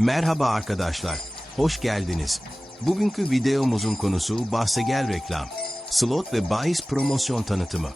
Merhaba arkadaşlar, hoş geldiniz. Bugünkü videomuzun konusu bahse gel reklam, slot ve bahis promosyon tanıtımı.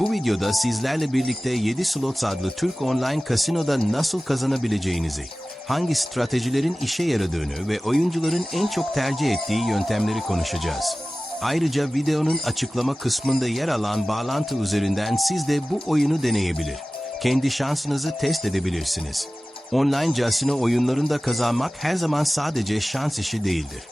Bu videoda sizlerle birlikte 7 Slots adlı Türk online kasinoda nasıl kazanabileceğinizi, hangi stratejilerin işe yaradığını ve oyuncuların en çok tercih ettiği yöntemleri konuşacağız. Ayrıca videonun açıklama kısmında yer alan bağlantı üzerinden siz de bu oyunu deneyebilir. Kendi şansınızı test edebilirsiniz. Online casino oyunlarında kazanmak her zaman sadece şans işi değildir.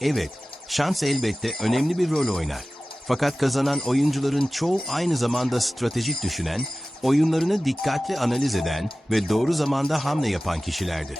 Evet, şans elbette önemli bir rol oynar. Fakat kazanan oyuncuların çoğu aynı zamanda stratejik düşünen, oyunlarını dikkatli analiz eden ve doğru zamanda hamle yapan kişilerdir.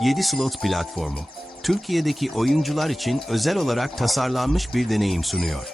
7 Slot platformu, Türkiye'deki oyuncular için özel olarak tasarlanmış bir deneyim sunuyor.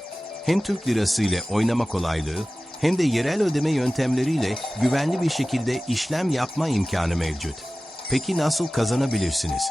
Hem Türk lirası ile oynama kolaylığı, hem de yerel ödeme yöntemleriyle güvenli bir şekilde işlem yapma imkanı mevcut. Peki nasıl kazanabilirsiniz?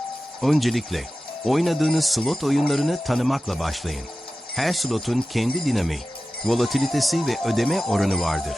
Öncelikle, oynadığınız slot oyunlarını tanımakla başlayın. Her slotun kendi dinamiği, volatilitesi ve ödeme oranı vardır.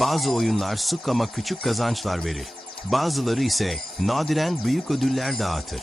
Bazı oyunlar sık ama küçük kazançlar verir. Bazıları ise nadiren büyük ödüller dağıtır.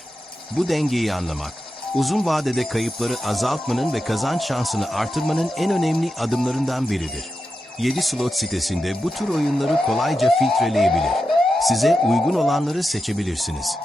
Bu dengeyi anlamak, uzun vadede kayıpları azaltmanın ve kazanç şansını artırmanın en önemli adımlarından biridir. 7 slot sitesinde bu tür oyunları kolayca filtreleyebilir. Size uygun olanları seçebilirsiniz.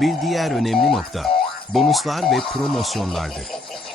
Bir diğer önemli nokta, bonuslar ve promosyonlardır.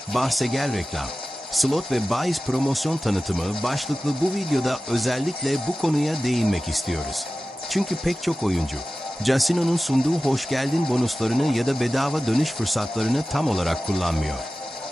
Bahse gel reklam. Slot ve bahis promosyon tanıtımı başlıklı bu videoda özellikle bu konuya değinmek istiyoruz. Çünkü pek çok oyuncu, Casino'nun sunduğu hoş geldin bonuslarını ya da bedava dönüş fırsatlarını tam olarak kullanmıyor.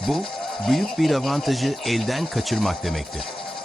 Bu, büyük bir avantajı elden kaçırmak demektir.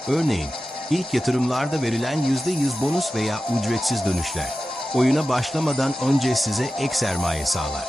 Örneğin, ilk yatırımlarda verilen %100 bonus veya ücretsiz dönüşler, oyuna başlamadan önce size ek sermaye sağlar.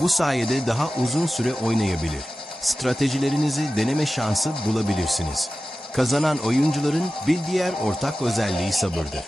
Bu sayede daha uzun süre oynayabilir. Stratejilerinizi deneme şansı bulabilirsiniz. Kazanan oyuncuların bir diğer ortak özelliği sabırdır.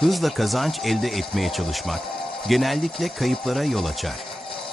Hızla kazanç elde etmeye çalışmak genellikle kayıplara yol açar.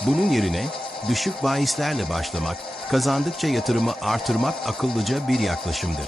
Bunun yerine düşük bahislerle başlamak, kazandıkça yatırımı artırmak akıllıca bir yaklaşımdır.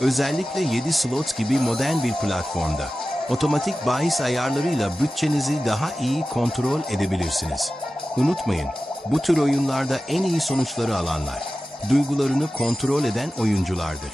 Özellikle 7 slots gibi modern bir platformda otomatik bahis ayarlarıyla bütçenizi daha iyi kontrol edebilirsiniz. Unutmayın, bu tür oyunlarda en iyi sonuçları alanlar, duygularını kontrol eden oyunculardır.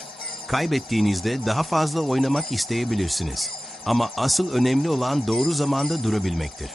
Kaybettiğinizde daha fazla oynamak isteyebilirsiniz. Ama asıl önemli olan doğru zamanda durabilmektir.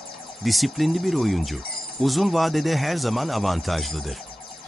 Disiplinli bir oyuncu, uzun vadede her zaman avantajlıdır.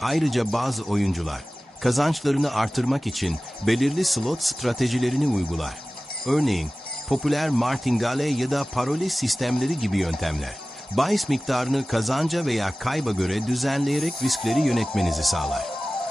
Ayrıca bazı oyuncular, kazançlarını artırmak için belirli slot stratejilerini uygular. Örneğin, popüler martingale ya da paroli sistemleri gibi yöntemler. Bahis miktarını kazanca veya kayba göre düzenleyerek riskleri yönetmenizi sağlar.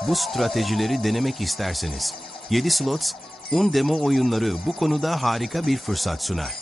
Bu stratejileri denemek isterseniz, 7 slots, un demo oyunları bu konuda harika bir fırsat sunar.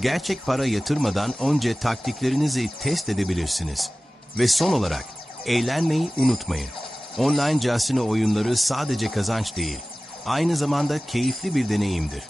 Gerçek para yatırmadan önce taktiklerinizi test edebilirsiniz. Ve son olarak, eğlenmeyi unutmayın. Online casino oyunları sadece kazanç değil, aynı zamanda keyifli bir deneyimdir.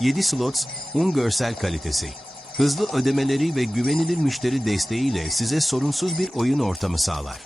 7 slots, un görsel kalitesi. Hızlı ödemeleri ve güvenilir müşteri desteğiyle size sorunsuz bir oyun ortamı sağlar.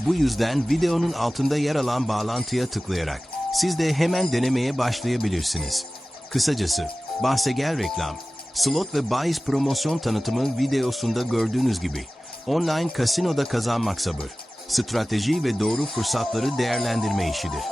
Bu yüzden videonun altında yer alan bağlantıya tıklayarak siz de hemen denemeye başlayabilirsiniz. Kısacası, bahse gel reklam, slot ve bahis promosyon tanıtımı videosunda gördüğünüz gibi online kasinoda kazanmak sabır, strateji ve doğru fırsatları değerlendirme işidir.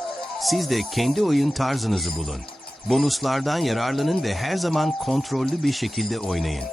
Siz de kendi oyun tarzınızı bulun. Bonuslardan yararlanın ve her zaman kontrollü bir şekilde oynayın.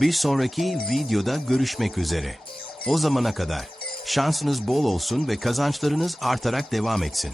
Bir sonraki videoda görüşmek üzere. O zamana kadar şansınız bol olsun ve kazançlarınız artarak devam etsin.